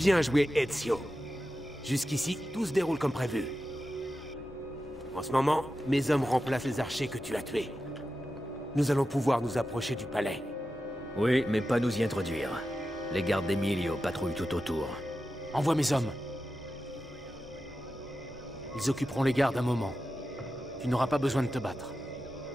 Bien joué, Ezio. Jusqu'ici, tout se déroule comme prévu. En ce moment, mes hommes remplacent les archers que tu as tués. Nous allons pouvoir nous approcher du palais. Oui, mais pas nous y introduire. Les gardes d'Emilio patrouillent tout autour. Envoie mes hommes. Ils occuperont les gardes un moment. Tu n'auras pas besoin de te battre.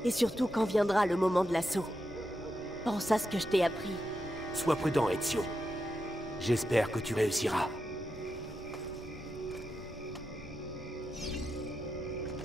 Et surtout quand viendra le moment de l'assaut? Pense à ce que je t'ai appris. Sois prudent, Ezio. J'espère que tu réussiras.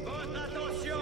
Votre attention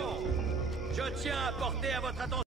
Je tiens à porter à votre attention